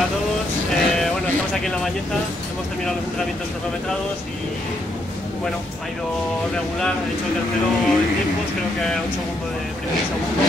Hola a todos, eh, bueno, estamos aquí en La Mañeta, hemos terminado los entrenamientos cronometrados y bueno, ha ido regular, ha hecho el tercero en tiempos, creo que a un segundo de primero y segundo.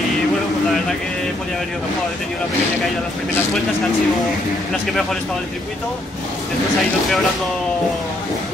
Y bueno, pues la verdad que podía haber ido mejor, he tenido una pequeña caída en las primeras vueltas que han sido las que mejor estaba el circuito, después ha ido empeorando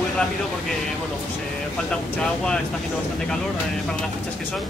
muy rápido porque bueno, pues eh, falta mucha agua, está haciendo bastante calor eh, para las fechas que son.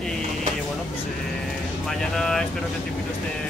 Y bueno, pues eh, mañana espero que el circuito esté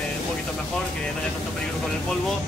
mejor, que no haya tanto peligro con el polvo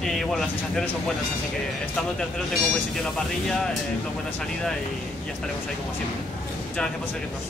y bueno, las sensaciones son buenas, así que estando tercero tengo un buen sitio en la parrilla, eh, una buena salida y ya estaremos ahí como siempre. Muchas gracias por seguirnos.